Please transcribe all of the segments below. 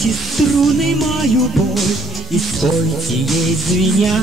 Возьмите струны мою боль и спойте ей звеня,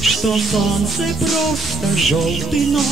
Что солнце просто желтый ноль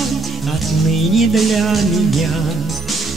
отныне для меня.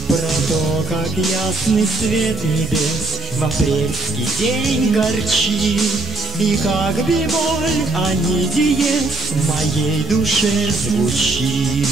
Про то, как ясный свет небес в апрельский день горчит, И как бемоль, а не диез в моей душе звучит.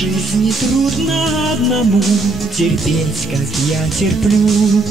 Жизни трудно одному терпеть, как я терплю.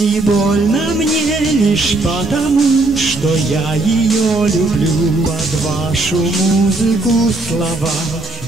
И больно мне лишь потому, что я ее люблю. Под вашу музыку слова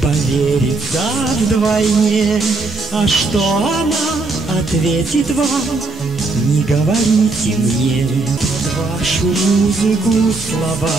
поверится вдвойне. А что она ответит вам, не говорите мне. Под вашу музыку слова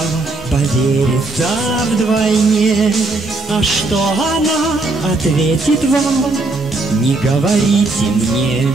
поверится вдвойне. А что она ответит вам, не говорите мне.